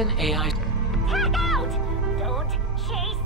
OpenAI. Tag out! Don't chase.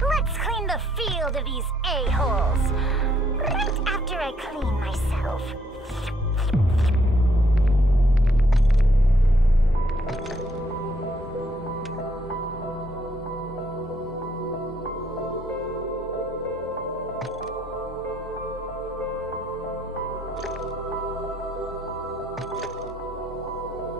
Let's clean the field of these a-holes. Right after I clean myself.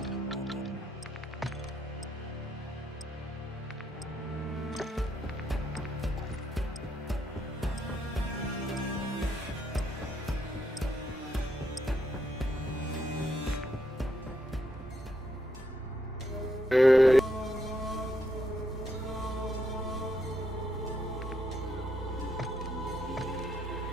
Uh,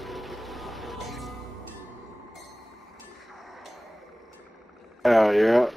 Oh yeah.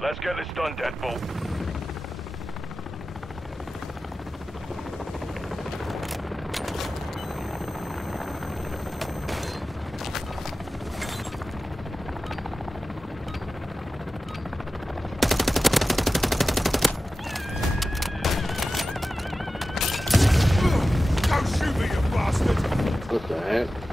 Let's get this done, Deadbolt.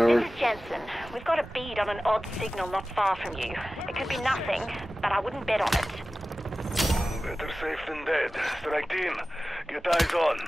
This Flamethrower? is Jensen. We've got a bead on an odd signal not far from you. It could be nothing, but I wouldn't bet on it. Better safe than dead. Strike team, get eyes on.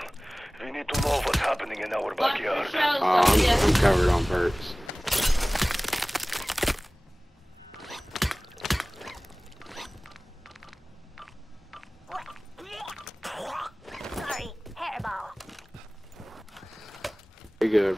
We need to know what's happening in our backyard. Oh, I'm, I'm covered on perks. Sorry, hairball. Pretty good.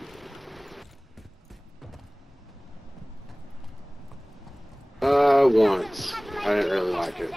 Uh, once. I didn't really like it.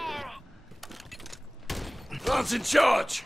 In charge!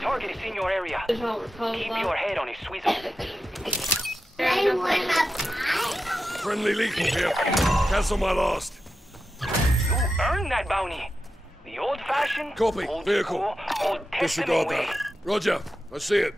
Target is in your area. Keep your head on a swivel. Friendly lethal here. Cancel my last. You earned that bounty. The old-fashioned, Copy. old Vehicle. school, old testament Disregard way. that. Roger. I see it.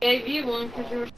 Gave you one because you were.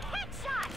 Headshot!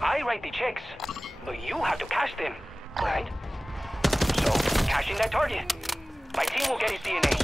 I write the checks, but you have to cash them, right? So, cash in that target. My team will get his DNA.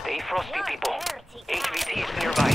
Stay frosty, people. HVT is nearby.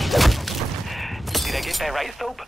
Did I get that right, Soap?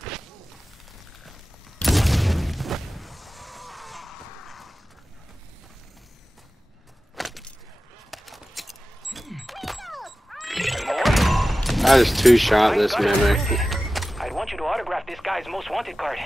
I just two shot this I got it, mimic. To autograph this guy's most wanted card.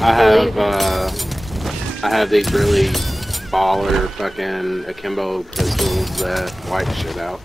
I have uh, I have these really baller fucking akimbo pistols that wipe shit out.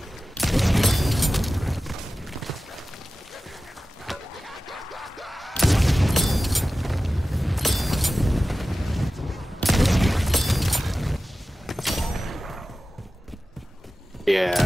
Yeah.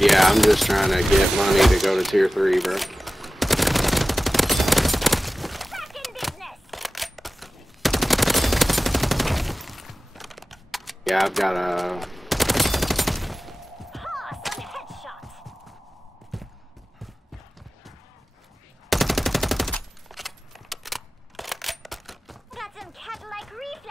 Yeah, I'm just trying to get money to go to tier three, bro. Yeah, I've got a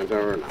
no, flamethrower no.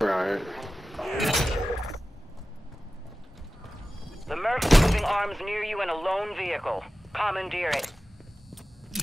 Right. The Mercs moving arms near you in a lone vehicle. Commandeer it.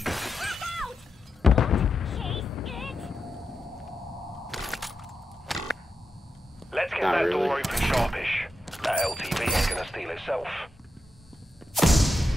Back out! Don't chase it! Let's get Not that really. door open sharpish. That LTV ain't gonna steal itself.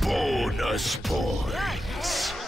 Bonus points.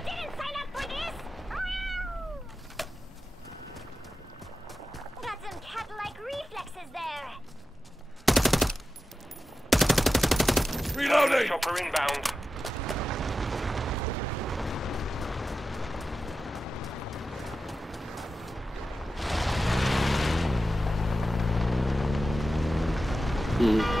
Hmm.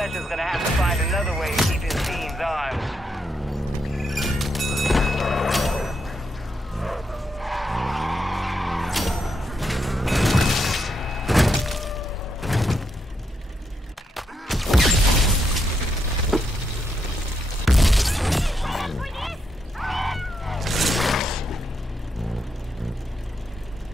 Fletcher's gonna have to find another way to keep his team's armed.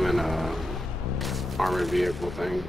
I'm in a armored vehicle thing.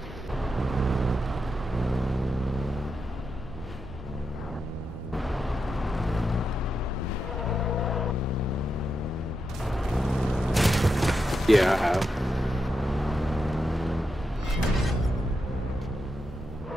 Yeah, I have.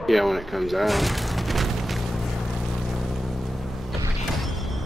Yeah, when it comes out.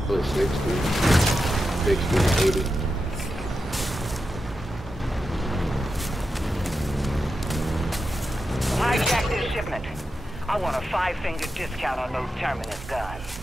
Probably 60. 60 80. I want a five-finger discount on those Terminus guns.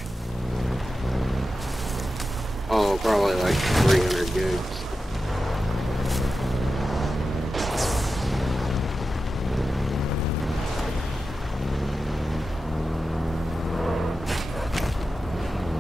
Oh, probably like 300 gigs.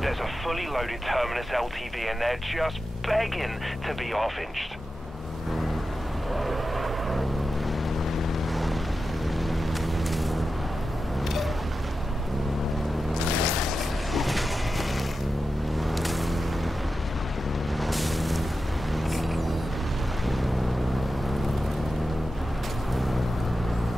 There's a fully loaded Terminus LTV and they're just begging to be off-inched.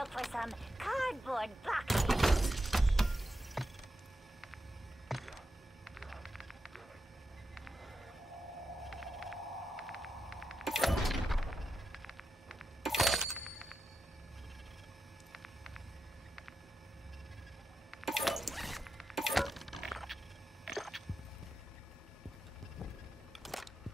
Look for some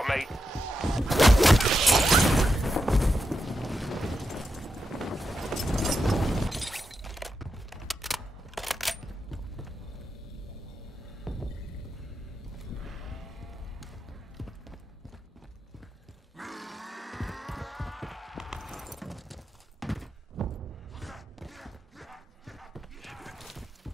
out, mate.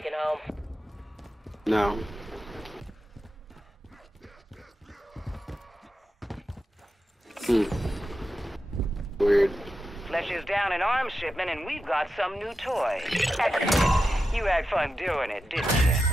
Bring home. No. Hmm. Weird. Fletcher's down an arms shipment and we've got some new toy. You had fun doing it, didn't you?